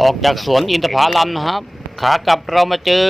ออกจากสวนอินทผลัมนะครับ ขากลับเรามาเจอ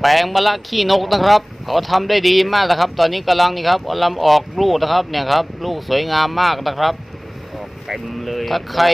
แปลงมะละขี้นกนะครับ เขาทำได้ดีมากนะครับ ตอนนี้กำลังนี่ครับกำลังออกลูกนะครับเนี่ยครับ ลูกสวยงามมากนะครับออกเต็มเลยถ้าใคร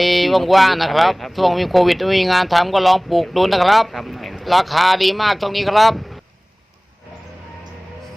ว่างๆนะครับ ช่วงมีโควิดไม่มีงานทำก็ลองปลูกดูนะครับทำให้ราคาดีมากช่วงนี้ครับ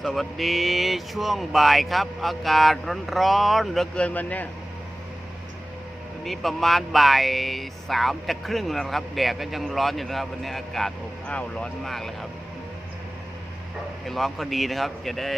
สวัสดีช่วงบ่ายครับ อากาศร้อนๆเหลือเกินมันเนี่ยวั นี้ประมาณบ่ายสามจะครึ่งแล้วครับแดดก็ยังร้อนอยู่นะครับ วันนี้อากาศอบอ้าวร้อนมากเลยครับไอ้ร้อนก็ดีนะครับ จะได้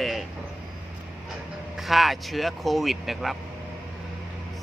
ฆ่าเชื้อโควิดนะครับ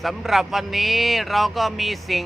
สำหรับวันนี้เราก็มีสิ่ง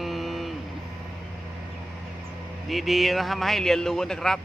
ดีๆนะครับมาให้เรียนรู้นะครับ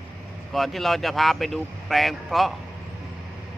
ก่อนที่เราจะพาไปดูแปลงเพาะ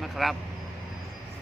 นะครับ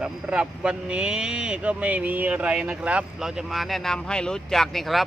สำหรับวันนี้ก็ไม่มีอะไรนะครับ เราจะมาแนะนำให้รู้จักนี่ครับ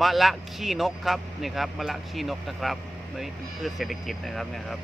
มะละขี้นกครับนี่ครับมะละขี้นกนะครับนี่เป็นพืชเศรษฐกิจนะครับเนี่ยครับ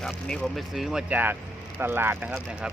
ครับนี่ผมไปซื้อมาจากตลาดนะครับนะครับ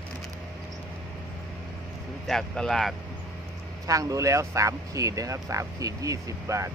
ซื้อจากตลาดช่างดูแล้วสามขีดนะครับสามขีดยี่สิบบาท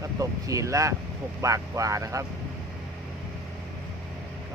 ก็ตกขีดละหกบาทกว่านะครับ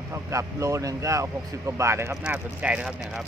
เท่ากับโลหนึ่งก็หกสิบกว่าบาทนะครับ น่าสนใจนะครับเนี่ยครับ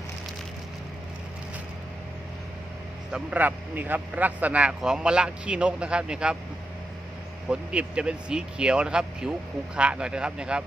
สำหรับนี่ครับลักษณะของมะละขี้นกนะครับนี่ครับ ผลดิบจะเป็นสีเขียวนะครับ ผิวขรุขระหน่อยนะครับเนี่ยครับ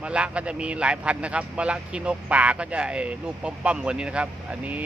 มะละก็จะมีหลายพันนะครับมะละขี้นกป่าก็จะรูปป้อมๆกว่านี้นะครับ อันนี้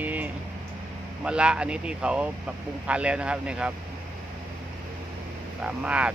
มะละอันนี้ที่เขาปรับปรุงพันธุ์แล้วนะครับนี่ครับ สามารถ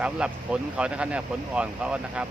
สำหรับผลเขานะครับเนี่ยผลอ่อนเขานะครับ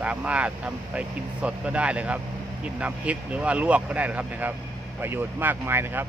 สามารถทำไปกินสดก็ได้เลยครับ กินน้ำพริกหรือว่าลวกก็ได้นะครับนะครับ ประโยชน์มากมายนะครับ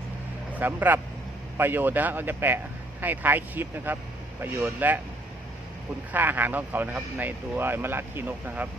สำหรับประโยชน์นะครับเราจะแปะให้ท้ายคลิปนะครับ ประโยชน์และคุณค่าอาหารของเขานะครับ ในตัวมะละขี้นกนะครับ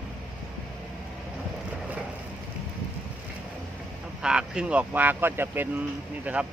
ถ้าผ่าครึ่งออกมาก็จะเป็นนี่นะครับ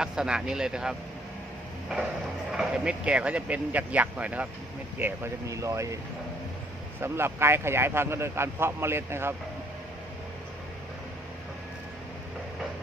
ลักษณะนี้เลยนะครับ แต่เม็ดแก่เขาจะเป็นหยักๆหน่อยนะครับ เม็ดแก่เขาจะมีรอยสำหรับการขยายพันธุ์ก็โดยการเพาะเมล็ดนะครับ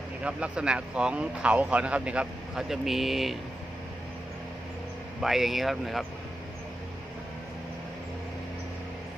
นี่ครับลักษณะของเขาเขานะครับนี่ครับเขาจะมีใบอย่างนี้ครับนะครับ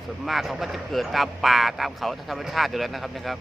ส่วนมากเขาก็จะเกิดตามป่าตามเขาธรรมชาติอยู่แล้วนะครับนะครับ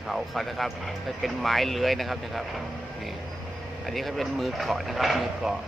เขาเขานะครับเป็นไม้เลื้อยนะครับนะครับนี่อันนี้เขาเป็นมือเกาะนะครับ มือเกาะ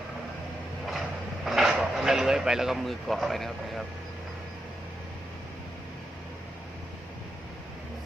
มือเกาะแล้วเลื้อยไปแล้วก็มือเกาะไปนะครับนะครับ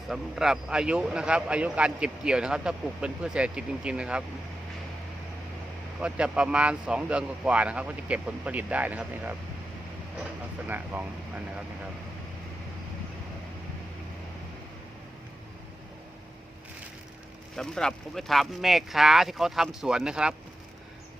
สำหรับอายุนะครับ อายุการเก็บเกี่ยวนะครับ ถ้าปลูกเป็นพืชเศรษฐกิจจริง ๆนะครับ ก็จะประมาณสองเดือนกว่าๆนะครับ ก็จะเก็บผลผลิตได้นะครับนี่ครับ ลักษณะของมันนะครับนี่ครับ สำหรับผมไปถามแม่ค้าที่เขาทำสวนนะครับ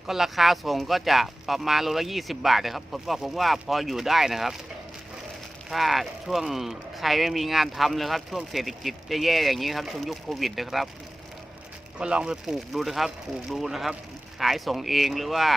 ก็ราคาส่งก็จะประมาณโลละยี่สิบาทนะครับผมว่าผมว่าพออยู่ได้นะครับ ถ้าช่วงใครไม่มีงานทำเลยครับ ช่วงเศรษฐกิจแย่ๆอย่างนี้ครับช่วงยุคโควิดนะครับ ก็ลองไปปลูกดูนะครับปลูกดูนะครับ ขายส่งเองหรือว่า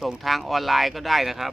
ส่งทางออนไลน์ก็ได้นะครับ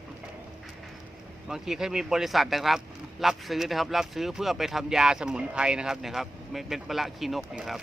บางทีเขามีบริษัทนะครับ รับซื้อนะครับ รับซื้อเพื่อไปทำยาสมุนไพรนะครับนะครับเป็นปละขี้นกนี่ครับ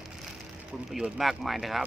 คุณประโยชน์มากมายนะครับ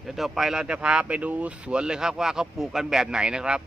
เดี๋ยวต่อไปเราจะพาไปดูสวนเลยครับว่าเขาปลูกกันแบบไหนนะครับ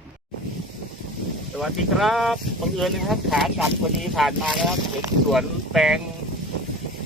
สวัสดีครับบังเอิญนะครับขากลับพอดีผ่านมานะครับเห็นสวนแปลง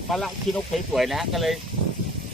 มะละขี้นกสวยๆนะฮะก็เลย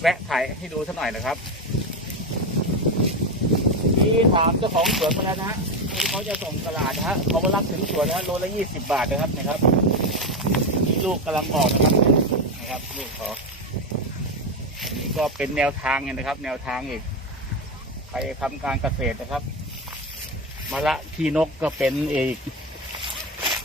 แวะถ่ายให้ดูสักหน่อยนะครับนี่ถามเจ้าของสวนมาแล้วนะฮะ เขาจะส่งตลาดนะฮะเขามารับถึงสวนนะโลละยี่สิบบาทนะครับนะครับนี่ลูกกำลังออกนะครับนะครับลูกขอันนี้ก็เป็นแนวทางเนี่ยนะครับ แนวทางอีกใครทำการเกษตรนะครับมะละขี้นกก็เป็นอีก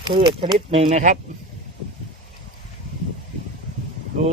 พืชชนิดหนึ่งนะครับดู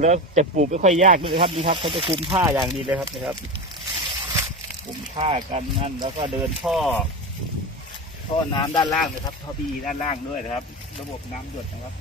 แล้วจะปลูกไม่ค่อยยากด้วยครับนี่ครับเขาจะคุมผ้าอย่างดีเลยครับนะครับคุมผ้ากันนั่นแล้วก็เดินท่อ ท่อน้ำด้านล่างนะครับท่อพีด้านล่างด้วยนะครับ ระบบน้ำหยดนะครับ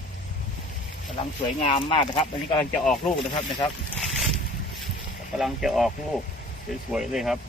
กำลังสวยงามมากนะครับ อันนี้กำลังจะออกลูกนะครับนะครับกำลังจะออกลูกสวยๆเลยครับ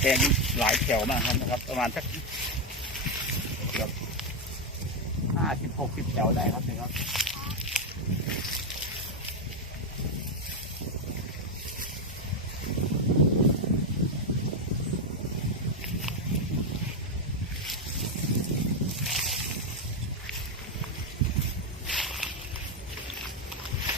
แกงหลายแถวมากครับนะครับ ประมาณสักเกือบสิบหกสิบแถวได้ครับนี่ยครับ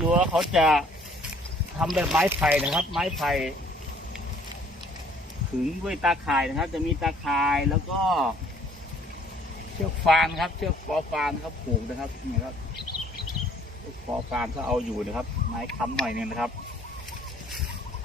รั้วเขาจะทำแบบไม้ไผ่นะครับ ไม้ไผ่ขึงด้วยตาข่ายนะครับ จะมีตาข่ายแล้วก็ เชือกฟางครับ เชือกคอฟางนครับผูกนะครับนี่ครับเชือกคอฟางก็เอาอยู่นะครับ ไม้ค้ำหน่อยนึงนะครับ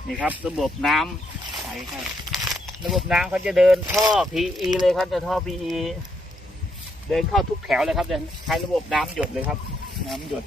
นี่ครับ ระบบน้ำใสครับ ระบบน้ำเขาจะเดินท่อ PE เลยครับจะท่อ PE เดินเข้าทุกแถวเลยครับเดินใช้ระบบน้ำหยดเลยครับ น้ำหยด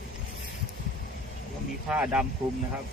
มีผ้าดำคลุมนะครับ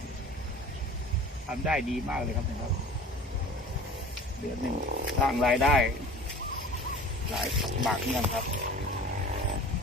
ทำได้ดีมากเลยครับนะครับ เดือนหนึ่งสร้างรายได้ หลายบาทเหมือนครับ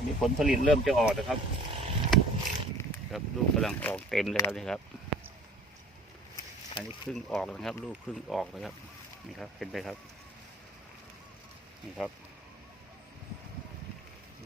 มีผลผลิตเริ่มจะออกนะครับ ครับลูกกำลังออกเต็มเลยครับนี่ครับ อันนี้ครึ่งออกนะครับ ลูกครึ่งออกนะครับนี่ครับเป็นไปครับนี่ครับ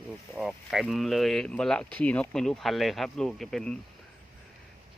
ลูกออกเต็มเลยมะละขี้นกไม่รู้พันเลยครับ ลูกจะเป็น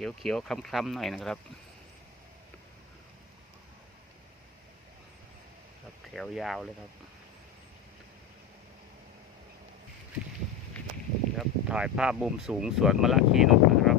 ขียวเขียวๆคล้ำๆหน่อยนะครับ ครับแถวยาวเลยครับ ครับถ่ายภาพมุมสูงสวนมะละขีนกนะครับ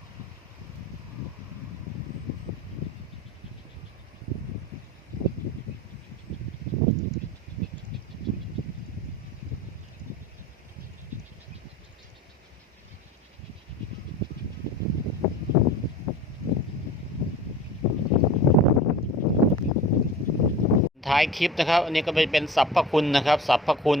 ท้ายคลิปนะครับ อันนี้ก็เป็นสรรพคุณนะครับสรรพคุณ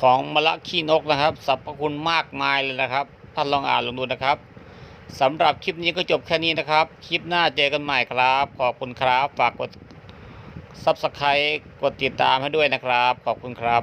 ของมะละขี้นกนะครับสรรพคุณมากมายเลยนะครับท่านลองอ่านลองดูนะครับสำหรับคลิปนี้ก็จบแค่นี้นะครับ คลิปหน้าเจอกันใหม่ครับ ขอบคุณครับ ฝากกด Subscribe กดติดตามให้ด้วยนะครับ ขอบคุณครับ